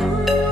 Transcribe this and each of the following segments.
Ooh.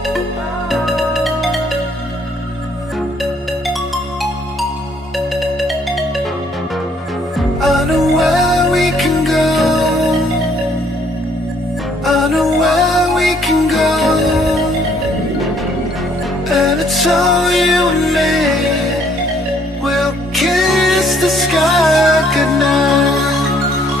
And it's all you and me. We'll kiss the sky goodnight.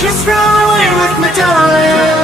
Just run away with me, darling.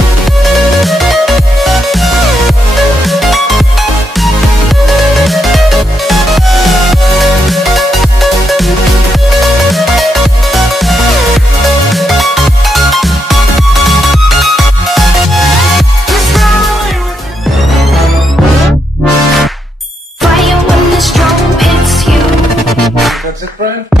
That's it, Brian?